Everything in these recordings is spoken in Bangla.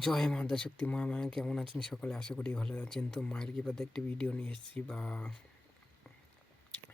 জয় মাতা শক্তি মা কেমন আছেন সকলে? আশা করি ভালো আছেন। তো মায়ের কৃপাতে একটি ভিডিও নিয়ে এসেছি বা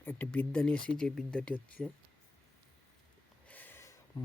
একটি বিদ্যা নিয়ে এসেছি। যে বিদ্যাটি হচ্ছে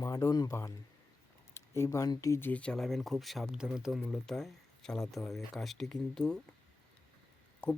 মারণ বান এই বানটি যে চালাবেন খুব সাবধানতা মূলতায় চালাতে হবে। কাজটি কিন্তু খুব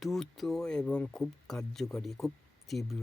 দ্রুত এবং খুব কার্যকরী, খুব তীব্র।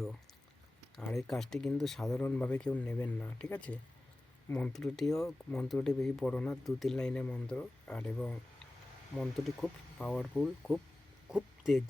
আর এই কাজটি কিন্তু সাধারণভাবে কেউ নেবেন না, ঠিক আছে? মন্ত্রটিও, মন্ত্রটি বেশি বড় না, দু তিন লাইনের মন্ত্র। আর এবং মন্ত্রটি খুব পাওয়ারফুল খুব খুব তেজ,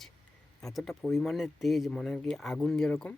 এতটা পরিমাণে তেজ মানে কি আগুন যেরকম,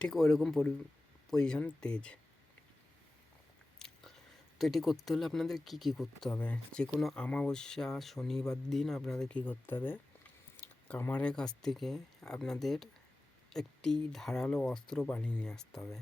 ঠিক ওই রকম পজিশন তেজ। তো এটি করতে হলে আপনাদের কি কি করতে হবে? যে কোনো আমাবস্যা শনিবার দিন আপনাদের কি করতে হবে? কামারের কাছ থেকে আপনাদের একটি ধারালো অস্ত্র বানিয়ে নিয়ে আসতে হবে।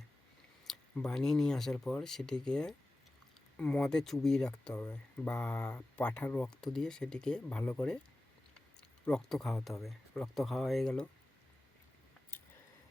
বানিয়ে নিয়ে আসার পর সেটিকে মদে চুবিয়ে রাখতে হবে বা পাঠার রক্ত দিয়ে সেটিকে ভালো করে রক্ত খাওয়াতে হবে। রক্ত খাওয়া হয়ে গেল।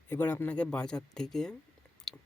এবার আপনাকে বাজার থেকে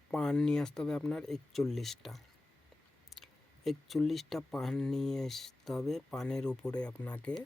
পান নিয়ে আসতে হবে আপনার একচল্লিশটা। একচল্লিশটা পান নিয়ে আসতে হবে। পানের উপরে আপনাকে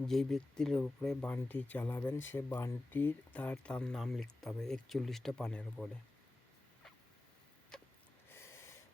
যেই ব্যক্তির উপরে বানটি চালাবেন সে বানটির তার তার নাম লিখতে হবে একচল্লিশটা পানের উপরে।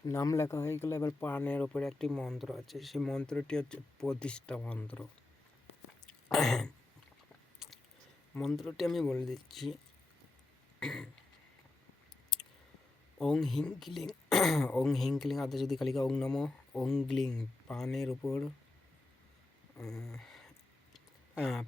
নাম লেখা হয়ে গেলে এবার পানের ওপরে একটি মন্ত্র আছে। সেই মন্ত্রটি হচ্ছে প্রতিষ্ঠা মন্ত্র। মন্ত্রটি আমি বলে দিচ্ছি। ওং হিং ক্লিং, ওং হিং ক্লিং আদা যদি কালিকা ওং নম, ওং গ্লিং পানের ওপর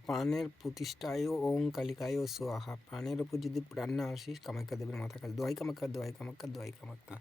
প্রাণের প্রতিষ্ঠায় ওং কালিকায় ও সোহা, প্রাণের ওপর যদি প্রাণ না আসিস কামাখ্যা দেবের মাথা কাজ দোয়াই কামাখ্যা দোয়াই কামাখ্যা দোয়াই কামাখ্যা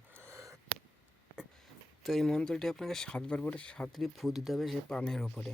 তো এই মন্ত্রটি আপনাকে সাতবার পরে সাতটি ফু দিতে হবে সেই পানের ওপরে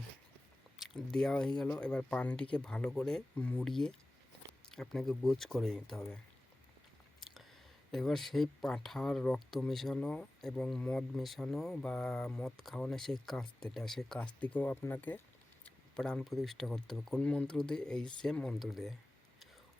দেওয়া হয়ে গেল। এবার পানটিকে ভালো করে মুড়িয়ে আপনাকে গোজ করে নিতে হবে। এবার সেই পাঁঠার রক্ত মেশানো এবং মদ মেশানো বা মদ খাওয়ানো সেই কাস্তিটা, সেই কাস্তিকেও আপনাকে প্রাণ প্রতিষ্ঠা করতে হবে। কোন মন্ত্র দিয়ে? এই সেম মন্ত্র দিয়ে।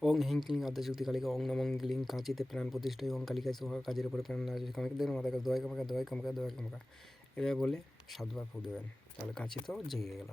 ওং হিং আদ্য শক্তি কালিকা ওং নমং কাঁচিতে প্রাণ প্রতিষ্ঠায় ওং কালিকা সোহা কাজের উপরে প্রাণ না কামাকে দেবেন মাথা কাজ দোয়াই কামাকা দোয়াই কামাকা দোয়াই কামাকা। এভাবে বলে সাতবার ফু দেবেন। তাহলে কাঁচি তো জেগে গেল।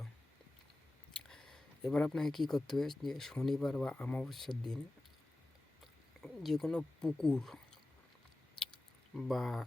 এবার আপনাকে কী করতে হবে যে শনিবার বা অমাবস্যার দিন যে কোনো পুকুর বা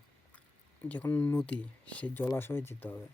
যে কোনো নদী, সে জলাশয়ে যেতে হবে।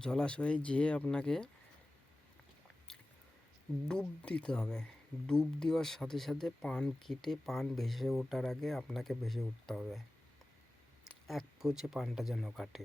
জলাশয়ে যেয়ে আপনাকে ডুব দিতে হবে। ডুব দেওয়ার সাথে সাথে পান কেটে পান ভেসে ওঠার আগে আপনাকে ভেসে উঠতে হবে। এক পোচে পানটা যেন কাটে।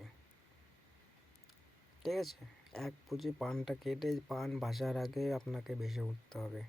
ঠিক আছে? এক পোচে পানটা কেটে পান ভাসার আগে আপনাকে ভেসে উঠতে হবে।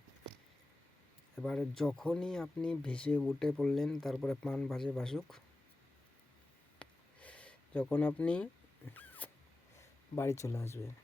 এবার যখনই আপনি ভেসে উঠে পড়লেন, তারপরে পান ভাসে ভাসুক। যখন আপনি বাড়ি চলে আসবে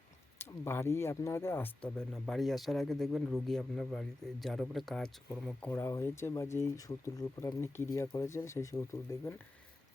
বাড়ি আপনাকে আসতে হবে না। বাড়ি আসার আগে দেখবেন রুগী আপনার বাড়িতে, যার উপরে কাজকর্ম করা হয়েছে বা যেই শত্রুর উপর আপনি ক্রিয়া করেছেন, সেই শত্রু দেখবেন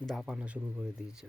দাপানো শুরু করে দিয়েছে।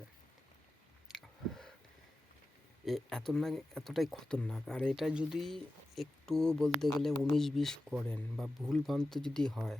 এত না, এতটাই খতরনাক। আর এটা যদি একটু বলতে গেলে উনিশ বিশ করেন বা ভুল ভ্রান্ত যদি হয়,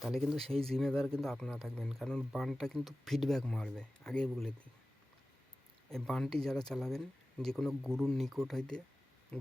তাহলে কিন্তু সেই জিম্মেদার কিন্তু আপনারা থাকবেন। কারণ বানটা কিন্তু ফিডব্যাক মারবে, আগেই বলে দিই। এই বানটি যারা চালাবেন যে কোনো গুরুর নিকট হইতে,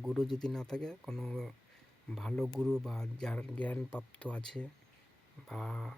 গুরু যদি না থাকে, কোনো ভালো গুরু বা যার জ্ঞান প্রাপ্ত আছে বা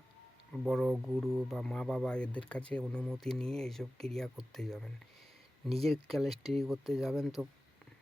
বড় গুরু বা মা বাবা এদের কাছে অনুমতি নিয়ে এইসব ক্রিয়া করতে যাবেন। নিজের ক্যালেস্ট্রি করতে যাবেন তো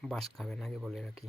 বাস খাবেন আগে বলে রাখি।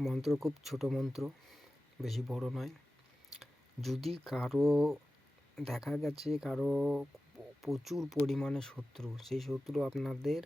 মন্ত্র খুব ছোট মন্ত্র, বেশি বড় নয়। যদি কারও দেখা গেছে, কারও প্রচুর পরিমাণে শত্রু। সেই শত্রু আপনাদের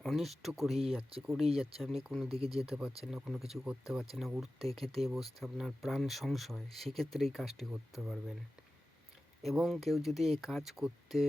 অনিষ্ট করেই যাচ্ছে করেই যাচ্ছে। আপনি কোনো দিকে যেতে পারছেন না, কোনো কিছু করতে পারছেন না উঠতে খেতে, বসতে আপনার প্রাণ সংশয়। সেক্ষেত্রে এই কাজটি করতে পারবেন। এবং কেউ যদি এই কাজ করতে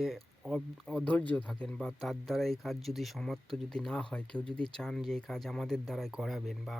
অধৈর্য থাকেন বা তার দ্বারা এই কাজ যদি সমাপ্ত যদি না হয়, কেউ যদি চান যে এই কাজ আমাদের দ্বারাই করাবেন বা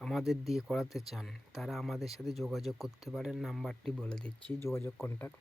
আমাদের দিয়ে করাতে চান, তারা আমাদের সাথে যোগাযোগ করতে পারেন। নাম্বারটি বলে দিচ্ছি, যোগাযোগ কন্ট্যাক্ট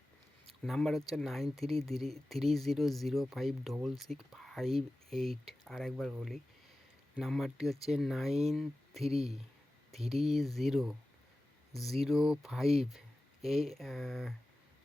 নাম্বার হচ্ছে nine three three zero zero five double six five eight. আর একবার বলি, নাম্বারটি হচ্ছে nine three three zero zero five এই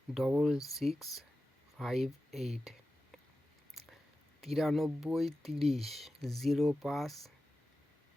ডবল সিক্স ফাইভ এইট। তিরানব্বই তিরিশ জিরো পাঁচ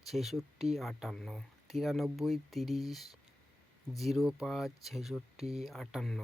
ছেষট্টি আটান্ন। তিরানব্বই তিরিশ জিরো পাঁচ ছেষট্টি আটান্ন।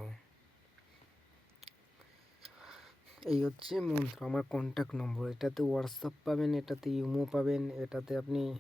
এই হচ্ছে মন্ত্র, আমার কন্ট্যাক্ট নম্বর এটাতে হোয়াটসঅ্যাপ পাবেন, এটাতে ইমো পাবেন, এটাতে আপনি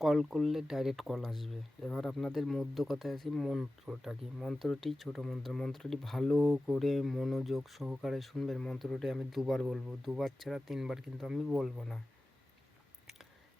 কল করলে ডাইরেক্ট কল আসবে। এবার আপনাদের মধ্য কথায় আছে মন্ত্রটা কি? মন্ত্রটি ছোট মন্ত্র, মন্ত্রটি ভালো করে মনোযোগ সহকারে শুনবেন। মন্ত্রটি আমি দুবার বলব। দুবার ছাড়া তিনবার কিন্তু আমি বলব না।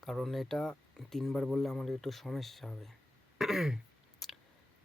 কারণ এটা তিনবার বললে আমার একটু সমস্যা হবে।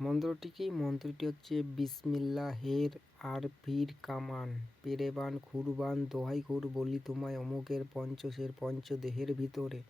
মন্ত্রটি কি? মন্ত্রটি হচ্ছে বিসমিল্লা হের আর পীর কামান। পেরেবান, খুরবান দোহাই খুর বলি তোমায় অমুকের পঞ্চশের পঞ্চ দেহের ভিতরে।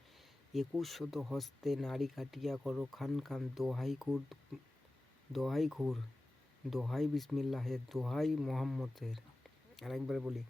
একুশ শত হস্তে নারী কাটিয়া করো খান খান দোহাই খুর দোহাই খুর দোহাই বিসমিল্লাহের, দোহাই মোহাম্মদের। আরেকবার বলি,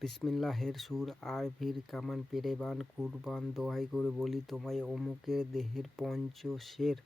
বিসমিল্লাহের সুর আর ভির কামান, পেরেবান কুরবান দোহাই করে বলি তোমায় অমুকের দেহের পঞ্চশের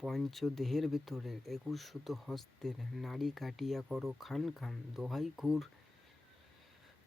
পঞ্চদেহের ভিতরে একুশ শত হস্তের নারী কাটিয়া করো খান খান, দোহাই খুর,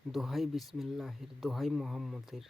দোহাই বিসমিল্লাহের, দোহাই মোহাম্মদের।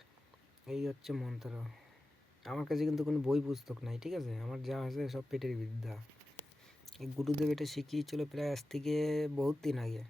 এই হচ্ছে মন্ত্র। আমার কাছে কিন্তু কোনো বই পুস্তক নাই, ঠিক আছে? আমার যা আছে সব পেটের বিদ্যা। এই গুরুদেব এটা শিখিয়েছিল প্রায় আজ থেকে বহুত দিন আগে।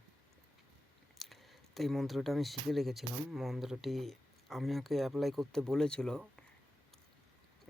তো এই মন্ত্রটা আমি শিখে রেখেছিলাম। মন্ত্রটি আমাকে অ্যাপ্লাই করতে বলেছিল।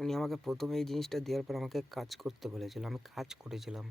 উনি আমাকে প্রথমে এই জিনিসটা দেওয়ার পর আমাকে কাজ করতে বলেছিল, আমি কাজ করেছিলাম।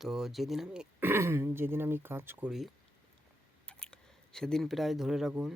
তো যেদিন আমি যেদিন আমি কাজ করি, সেদিন প্রায় ধরে রাখুন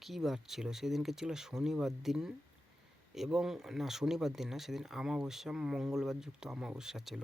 কী বার ছিল, সেদিনকে ছিল শনিবার দিন এবং না, শনিবার দিন না, সেদিন আমাবস্যা মঙ্গলবার যুক্ত আমাবস্যা ছিল।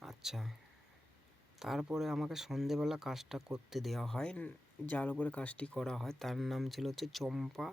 আচ্ছা তারপরে আমাকে সন্ধেবেলা কাজটা করতে দেওয়া হয়, যার উপরে কাজটি করা হয়, তার নাম ছিল হচ্ছে চম্পা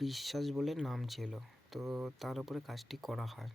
বিশ্বাস বলে নাম ছিল। তো তার উপরে কাজটি করা হয়।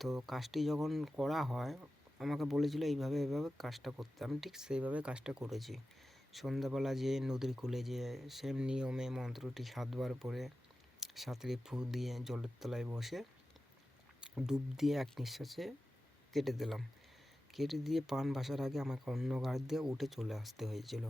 তো কাজটি যখন করা হয়, আমাকে বলেছিল এইভাবে এইভাবে কাজটা করতে। আমি ঠিক সেইভাবে কাজটা করেছি। সন্ধ্যাবেলা যে নদীর কূলে যে সেম নিয়মে মন্ত্রটি সাতবার পরে সাঁতরে ফু দিয়ে জলের তলায় বসে ডুব দিয়ে এক নিঃশ্বাসে কেটে দিলাম। কেটে দিয়ে পান বাসার আগে আমাকে অন্য গাড় দিয়ে উঠে চলে আসতে হয়েছিল।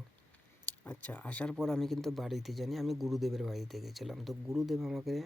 আচ্ছা আসার পর আমি কিন্তু বাড়িতে জানি, আমি গুরুদেবের বাড়িতে গেছিলাম। তো গুরুদেব আমাকে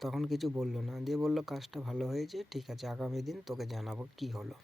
তখন কিছু বলল না, দিয়ে বলল, কাজটা ভালো হয়েছে, ঠিক আছে, আগামী দিন তোকে জানাব কি হলো।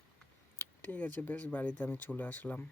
ঠিক আছে, বেশ, বাড়িতে আমি চলে আসলাম।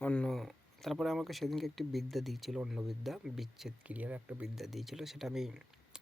অন্য, তারপরে আমাকে সেদিনকে একটি বিদ্যা দিয়েছিল অন্য বিদ্যা বিচ্ছেদ ক্রিয়ার একটা বিদ্যা দিয়েছিল, সেটা আমি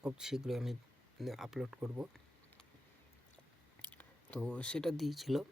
খুব শীঘ্রই আমি আপলোড করব। তো সেটা দিয়েছিল।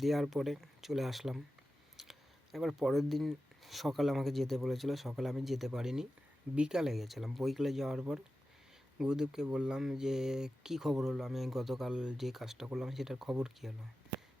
দেওয়ার পরে চলে আসলাম। এবার পরের দিন সকালে আমাকে যেতে বলেছিল, সকালে আমি যেতে পারিনি। বিকালে গেছিলাম। বইকালে যাওয়ার পর গুরুদেবকে বললাম যে, কি খবর হলো? আমি গতকাল যে কাজটা করলাম, সেটার খবর কী হলো?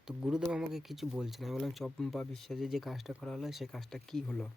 তো গুরুদেব আমাকে কিছু বলছে না। আমি বললাম চম্পা বিশ্বাসে যে কাজটা করা হলো, সে কাজটা কি হলো?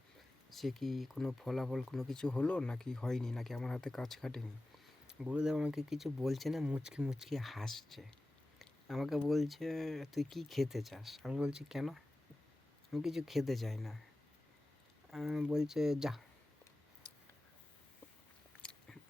সে কি কোনো ফলাফল, কোনো কিছু হলো? নাকি হয়নি? নাকি আমার হাতে কাজ কাটেনি? গুরুদেব আমাকে কিছু বলছে না, মুচকি মুচকি হাসছে। আমাকে বলছে, তুই কি খেতে চাস? আমি বলছি, কেন? আমি কিছু খেতে চাই না। বলছে, যা।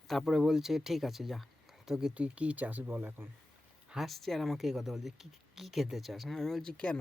তারপরে বলছে, ঠিক আছে, যা। তোকে তুই কী চাস বল এখন? হাসছে আর আমাকে এই কথা বলছে, কী কী খেতে চাস? হ্যাঁ আমি বলছি, কেন?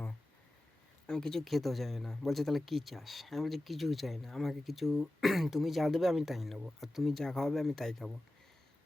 আমি কিছু খেতেও চাই না। বলছে, তাহলে কী চাস? আমি বলছি, কিছুই চাই না। আমাকে কিছু তুমি যা দেবে আমি তাই নেব। আর তুমি যা খাওয়াবে আমি তাই খাব।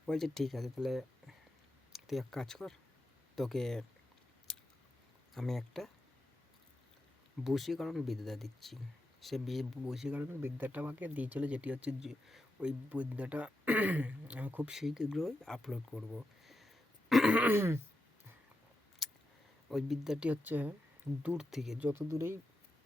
বলছে, ঠিক আছে, তাহলে তুই এক কাজ কর। তোকে আমি একটা বশীকরণ বিদ্যা দিচ্ছি। সে বশীকরণ বিদ্যাটা আমাকে দিয়েছিল, যেটি হচ্ছে ওই বিদ্যাটা আমি খুব শীঘ্রই আপলোড করব। ওই বিদ্যাটি হচ্ছে দূর থেকে, যত দূরেই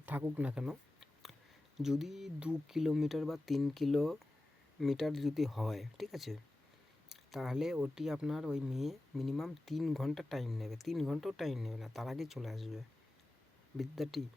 থাকুক না কেন, যদি দু কিলোমিটার বা তিন কিলোমিটার যদি হয়, ঠিক আছে, তাহলে ওটি আপনার ওই মেয়ে মিনিমাম তিন ঘণ্টা টাইম নেবে। তিন ঘন্টাও টাইম নেবে না, তার আগে চলে আসবে। বিদ্যাটি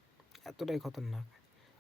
এতটাই খতরনাক।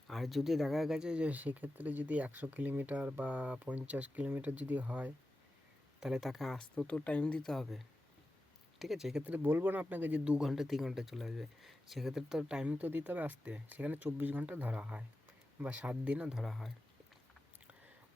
আর যদি দেখা গেছে যে সেক্ষেত্রে যদি একশো কিলোমিটার বা পঞ্চাশ কিলোমিটার যদি হয়, তাহলে তাকে আসতেও তো টাইম দিতে হবে। ঠিক আছে? এক্ষেত্রে বলব না আপনাকে যে দু ঘণ্টা, তিন ঘণ্টা চলে আসবে। সেক্ষেত্রে তো টাইম তো দিতে হবে আসতে। সেখানে চব্বিশ ঘণ্টা ধরা হয় বা সাত দিনও ধরা হয়।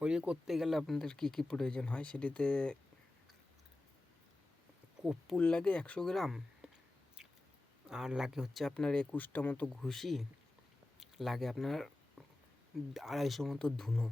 ওই করতে গেলে আপনাদের কী কী প্রয়োজন হয়? সেটিতে কর্পূর লাগে একশো গ্রাম। আর লাগে হচ্ছে আপনার একুশটা মতো ঘুষি। লাগে আপনার আড়াইশো মতো ধুনো।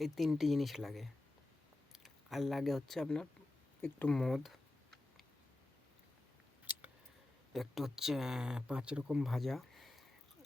এই তিনটি জিনিস লাগে। আর লাগে হচ্ছে আপনার একটু মদ। একটু হচ্ছে, পাঁচ রকম ভাজা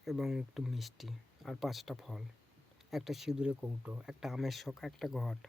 এবং একটু মিষ্টি আর পাঁচটা ফল। একটা সিঁদুরে কৌটো, একটা আমের শখা, একটা ঘট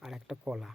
আর একটা কলা।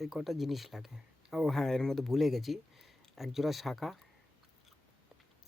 এই কটা জিনিস লাগে। ও হ্যাঁ এর মধ্যে ভুলে গেছি। একজোড়া শাখা,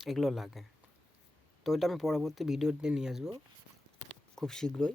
এগুলো লাগে। তো ওইটা আমি পরবর্তী ভিডিওতে নিয়ে আসব, খুব শীঘ্রই।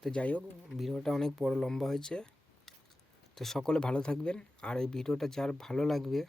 তো যাই হোক ভিডিওটা অনেক বড় লম্বা হয়েছে। তো সকলে ভালো থাকবেন, আর এই ভিডিওটা যার ভালো লাগবে,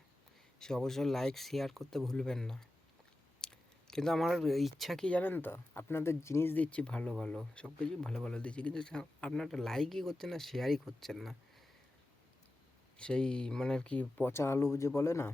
সে অবশ্যই লাইক শেয়ার করতে ভুলবেন না। কিন্তু আমার ইচ্ছা কি জানেন তো? আপনাদের জিনিস দিচ্ছি ভালো ভালো সব কিছুই ভালো ভালো দিচ্ছি, কিন্তু আপনারা লাইকই করছেন না শেয়ারই করছেন না। সেই মানে আর কি পচা আলু যে বলে না?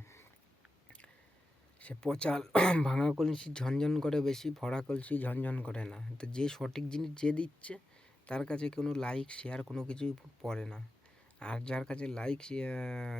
সে পচা ভাঙা কলসি ঝনঝন করে বেশি, ভরা কলসি ঝনঝন করে না। তো যে সঠিক জিনিস যে দিচ্ছে, তার কাছে কোনো লাইক শেয়ার কোনো কিছুই পড়ে না। আর যার কাছে লাইক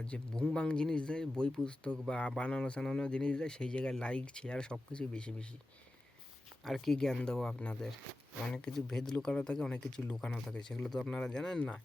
যে ভুংবাং জিনিস দেয়, বই পুস্তক বা বানানো সানানো জিনিস দেয়, সেই জায়গায় লাইক শেয়ার সব কিছুই বেশি বেশি। আর কি জ্ঞান দেবো আপনাদের? অনেক কিছু ভেদ লুকানো থাকে, অনেক কিছু লুকানো থাকে, সেগুলো তো আপনারা জানেন না।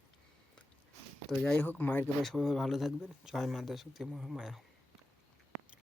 তো যাই হোক, মায়ের কৃপায় সবাই ভালো থাকবেন। জয় মা সত্যি মহামায়া